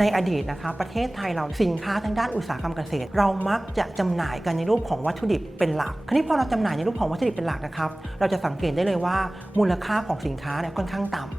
ในอดีตนะคะประเทศไทยเราสินค้าทางด้านอุตสาหกรรมเกษตร เรามักจะจำหน่ายกันในรูปของวัตถุดิบเป็นหลัก คราวนี้พอเราจำหน่ายในรูปของวัตถุดิบเป็นหลักนะครับ เราจะสังเกตได้เลยว่ามูลค่าของสินค้าเนี่ยค่อนข้างต่ำ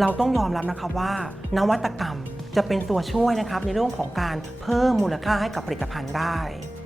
เราต้องยอมรับนะครับว่านวัตกรรม จะเป็นตัวช่วยนะครับในเรื่องของการเพิ่มมูลค่าให้กับผลิตภัณฑ์ได้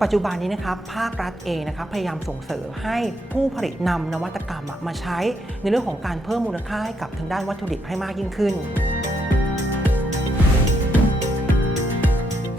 ปัจจุบันนี้นะครับภาครัฐเองนะครับพยายามส่งเสริมให้ผู้ผลิตนำนวัตกรรมมาใช้ในเรื่องของการเพิ่มมูลค่าให้กับทางด้านวัตถุดิบให้มากยิ่งขึ้น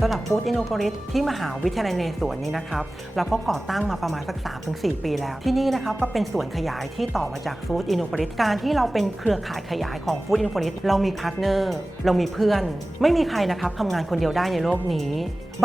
สำหรับฟู้ดอินโนโพลิสที่มหาวิทยาลัยนเรศวนนี้นะครับเราก็ก่อตั้งมาประมาณสัก 3-4 ปีแล้ว ที่นี่นะครับก็เป็นส่วนขยายที่ต่อมาจากฟู้ดอินโนโพลิสการที่เราเป็นเครือข่ายขยายของฟู้ดอินโนโพลิสเรามีพาร์ทเนอร์เรามีเพื่อน ไม่มีใครนะครับทำงานคนเดียวได้ในโลกนี้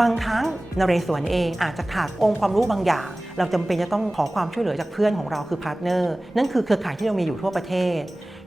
บางครั้งนเรศวรเองอาจจะขาดองค์ความรู้บางอย่าง เราจำเป็นจะต้องขอความช่วยเหลือจากเพื่อนของเราคือพาร์ทเนอร์นั่นคือเครือข่ายที่เรามีอยู่ทั่วประเทศ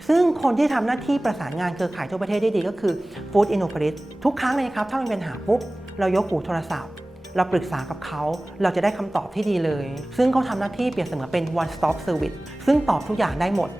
ซึ่งคนที่ทำหน้าที่ประสานงานเครือข่ายทั่วประเทศได้ดีก็คือ Food Innopolis ทุกครั้งเลยครับ ถ้ามีปัญหาปุ๊บเรายกหูโทรศัพท์ เราปรึกษากับเขา เราจะได้คำตอบที่ดีเลย ซึ่งเขาทำหน้าที่เปรียบเสมือนเป็น one stop service ซึ่งตอบทุกอย่างได้หมด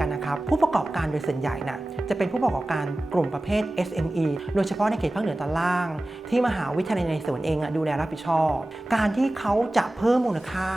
กันนะครับ ผู้ประกอบการโดยส่วนใหญ่น่ะจะเป็นผู้ประกอบการกลุ่มประเภท SME โดยเฉพาะในเขตภาคเหนือตอนล่าง ที่มหาวิทยาลัยในสวนเองอะดูแลรับผิดชอบ การที่เขาจะเพิ่มมูลค่า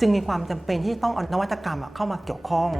จึงมีความจำเป็นที่ต้องเอานวัตกรรมอะเข้ามาเกี่ยวข้อง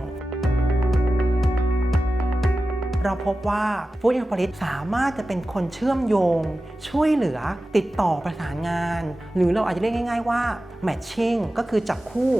เราพบว่าฟู้ดอินโ o ลิสสามารถจะเป็นคนเชื่อมโยง ช่วยเหลือติดต่อประสานงาน หรือเราอาจจะเรียกง่าย ๆ ว่า matching ก็คือจับคู่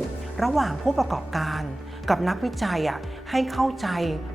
ระหว่างผู้ประกอบการ กับนักวิจัยอะให้เข้าใจ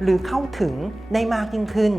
หรือเข้าถึงได้มากยิ่งขึ้น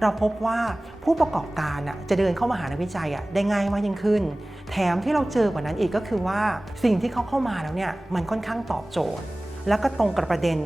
เราพบว่าผู้ประกอบการอะจะเดินเข้ามาหานักวิจัยอะได้ง่ายมากยิ่งขึ้น แถมที่เราเจอกว่านั้นอีกก็คือว่าสิ่งที่เขาเข้ามาแล้วเนี่ยมันค่อนข้างตอบโจทย์ แล้วก็ตรงกับประเด็น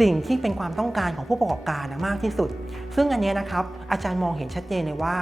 สิ่งที่เป็นความต้องการของผู้ประกอบการนะมากที่สุด ซึ่งอันนี้นะครับอาจารย์มองเห็นชัดเจนเลยว่า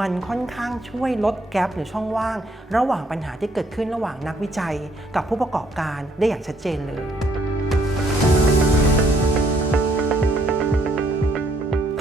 มันค่อนข้างช่วยลดแกลบหรือช่องว่าง ระหว่างปัญหาที่เกิดขึ้นระหว่างนักวิจัย กับผู้ประกอบการได้อย่างชัดเจนเลย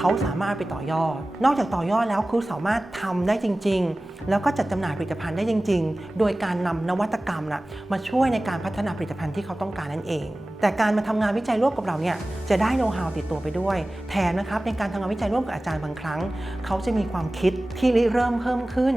เขาสามารถไปต่อยอด นอกจากต่อยอดแล้วคือสามารถทำได้จริง ๆ แล้วก็จัดจำหน่ายผลิตภัณฑ์ได้จริง ๆ โดยการนำนวัตกรรมนะมาช่วยในการพัฒนาผลิตภัณฑ์ที่เขาต้องการนั่นเอง แต่การมาทำงานวิจัยร่วมกับเราเนี่ยจะได้โน้ตฮาวติดตัวไปด้วย แถมนะครับในการทำงานวิจัยร่วมกับอาจารย์บางครั้ง เขาจะมีความคิดที่ริเริ่มเพิ่มขึ้น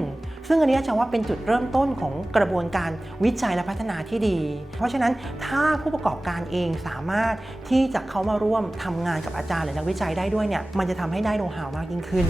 ซึ่งอันนี้อาจารย์ว่าเป็นจุดเริ่มต้นของกระบวนการวิจัยและพัฒนาที่ดี เพราะฉะนั้นถ้าผู้ประกอบการเองสามารถที่จะเข้ามาร่วมทำงานกับอาจารย์หรือนักวิจัยได้ด้วยเนี่ยมันจะทำให้ได้โน้ตฮาวมากยิ่งขึ้น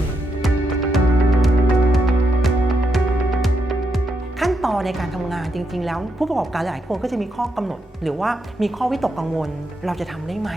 ตอนในการทำงานจริง ๆ แล้ว ผู้ประกอบการหลายคนก็จะมีข้อกำหนด หรือว่ามีข้อวิตกกังวล เราจะทำได้ไหม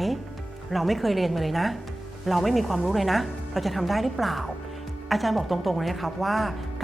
เราไม่เคยเรียนมาเลยนะ เราไม่มีความรู้เลยนะ เราจะทำได้หรือเปล่า อาจารย์บอกตรงๆเลยนะครับว่า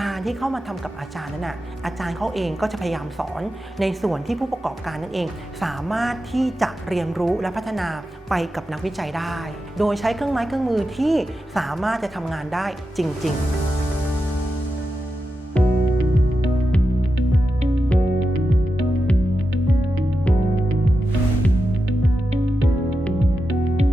การที่เข้ามาทำกับอาจารย์นั้นน่ะอาจารย์เขาเองก็จะพยายามสอน ในส่วนที่ผู้ประกอบการนั่นเอง สามารถที่จะเรียนรู้และพัฒนาไปกับนักวิจัยได้ โดยใช้เครื่องไม้เครื่องมือที่สามารถจะทำงานได้จริง ๆ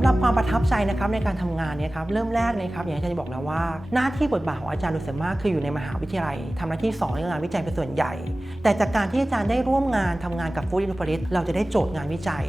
ำหรับความประทับใจนะครับในการทำงานเนี่ยครับเริ่มแรกเลยครับอย่างที่อาจารย์บอกแล้วว่า หน้าที่บทบาทของอาจารย์โดยส่วนมากคืออยู่ในมหาวิทยาลัยทำหน้าที่สอนงานวิจัยเป็นส่วนใหญ่ แต่จากการที่อาจารย์ได้ร่วมงานทำงานกับฟู้ดอินฟลิตเราจะได้โจทย์งานวิจัย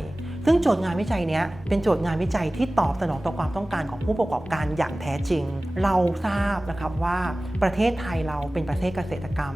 ซึ่งโจทย์งานวิจัยนี้เป็นโจทย์งานวิจัยที่ตอบสนองต่อความต้องการของผู้ประกอบการอย่างแท้จริง เราทราบนะครับว่าประเทศไทยเราเป็นประเทศเกษตรกรรม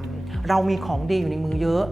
เรามีของดีอยู่ในมือเยอะ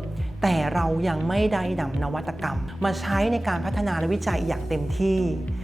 แต่เรายังไม่ได้นำนวัตกรรม มาใช้ในการพัฒนาและวิจัยอย่างเต็มที่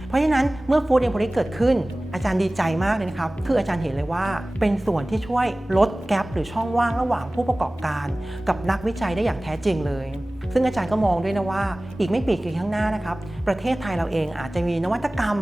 เพราะฉะนั้นเมื่อฟู้ดเอ็มโพลิเกิดขึ้น อาจารย์ดีใจมากเลยนะครับ คืออาจารย์เห็นเลยว่า เป็นส่วนที่ช่วยลดแกลบหรือช่องว่างระหว่างผู้ประกอบการ กับนักวิจัยได้อย่างแท้จริงเลยซึ่งอาจารย์ก็มองด้วยนะว่า อีกไม่ปีกี่ข้างหน้านะครับ ประเทศไทยเราเองอาจจะมีนวัตกรรม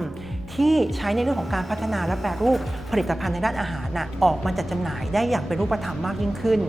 ที่ใช้ในเรื่องของการพัฒนาและแปรรูปผลิตภัณฑ์ในด้านอาหารน่ะออกมาจัดจำหน่ายได้อย่างเป็นรูปธรรมมากยิ่งขึ้น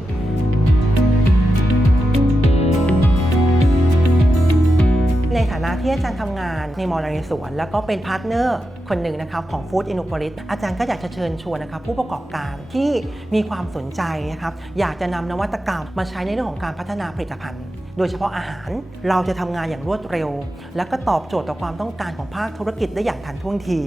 ในฐานะที่อาจารย์ทำงานในมอลาเรสวน แล้วก็เป็นพาร์ทเนอร์คนหนึ่งนะครับของ Food i n n o p o l i s อาจารย์ก็อยากจะเชิญชวนนะครับผู้ประกอบการที่มีความสนใจนะครับอยากจะนำนวัตกรรมมาใช้ในเรื่องของการพัฒนาผลิตภัณฑ์ โดยเฉพาะอาหารเราจะทำงานอย่างรวดเร็ว และก็ตอบโจทย์ต่อความต้องการของภาคธุรกิจได้อย่างทันท่วงที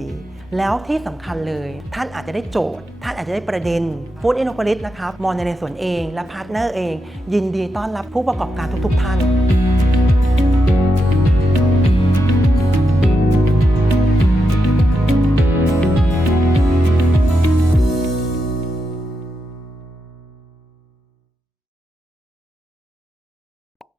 แล้วที่สำคัญเลยท่านอาจจะได้โจทย์ ท่านอาจจะได้ประเด็นฟู้ดอินโนกริสนะครับมองในในส่วนเอง และพาร์ทเนอร์เอง ยินดีต้อนรับผู้ประกอบการทุก ๆ ท่าน